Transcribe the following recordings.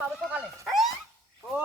হবে সকালে। ও।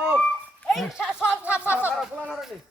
এই সব সব সব সব।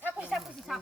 থাকুই থাকুই থাক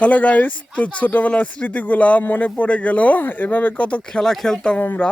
হ্যালো গাইস তো ছোটবেলার স্মৃতিগুলা মনে পড়ে গেল। এভাবে কত খেলা খেলতাম আমরা।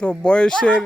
তো বয়সের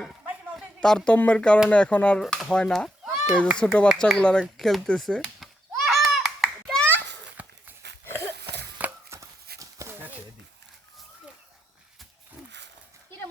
তারতম্যের কারণে এখন আর হয় না। তো এই যে ছোট বাচ্চাগুলারা খেলতেছে।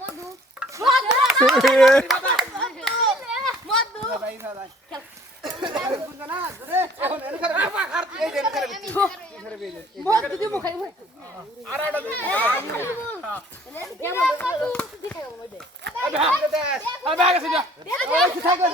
মধু?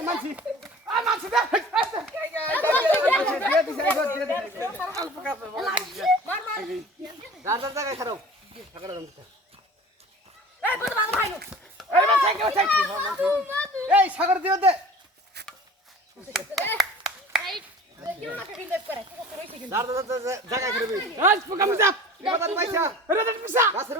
মানছি আ মানছি দে দিয়ে দিছে এই দিয়ে দিছে মার মার দাদা জায়গা খারাপ থাকার দাম এই মধু মার ভাই এই মাছ থেকে মাছ এই সাগর দিও দে।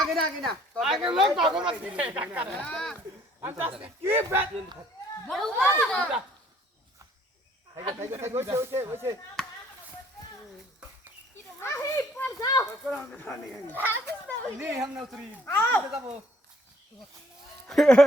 আগে না আগে না আগে লোক তখন আছে কি bat Take it, take it, take it, take it, take it.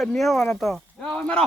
নিয়ে মানা তো মেরো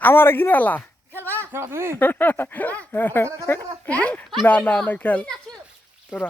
আমার গিরালা না না না খেল। তোরা।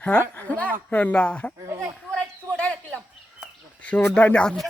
হ্যাঁ? না। না দে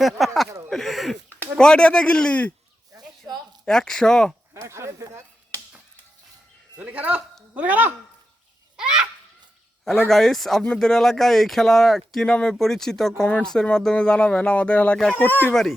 না না কয়টাতে 100 একশো। হ্যালো গাইস আপনাদের এলাকায় এই খেলা কি নামে পরিচিত? কমেন্টসের মাধ্যমে জানাবেন। আমাদের এলাকায় করতে পারি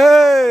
এই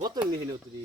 বোতল নিয়ে উতরি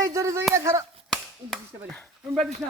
এই জনি জনি খারো দিতে পারি তুমি বাদিস না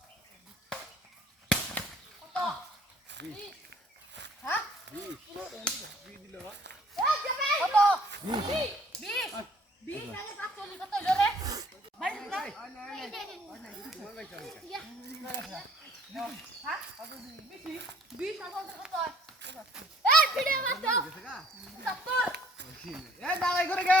করে গা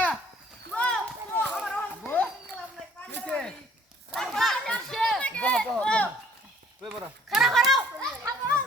গো গো আমার বো নিচে কই বড় খারাপ খারাপ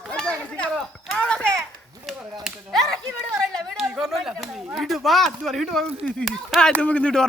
এই যা নিচে করো খারাপ লাগে ভিডিও করে গা এরা কি ভিডিও করাইলা কিন্তু হিটু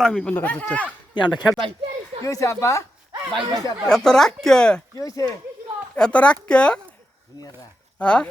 আমি বন্ধ করতে ইয়ানটা খেলতাই কি হইছে আব্বা ভাই হইছে আব্বা এত রাগ কে এত রাগ কে দুনিয়ার রা হ্যাঁ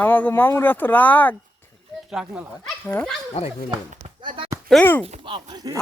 আমাকে মামুর এত রাগ ট্রাক মেলা হ্যাঁ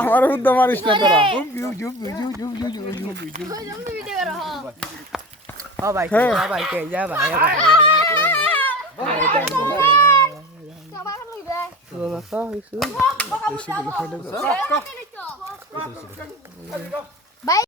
আমার উদ্যম মারিস না তোরা ভিডিও করো ও ভাই। ভাই যা ভাই বাবা বুঝা বাই